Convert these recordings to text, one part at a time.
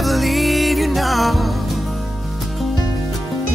ever leave you now.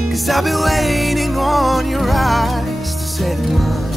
Cause I've been waiting on your eyes to set mine.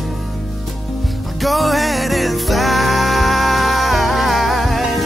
I'll go ahead and fly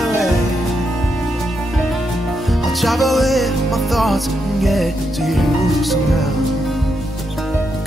away. I'll travel with my thoughts and get to you somehow.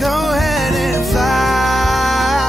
Go ahead and fly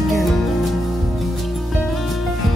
again.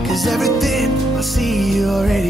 Cause everything I see you already.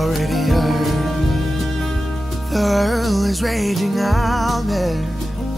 Already hurt. The world is raging out there.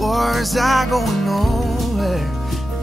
Wars are going nowhere.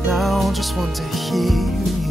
And I just want to hear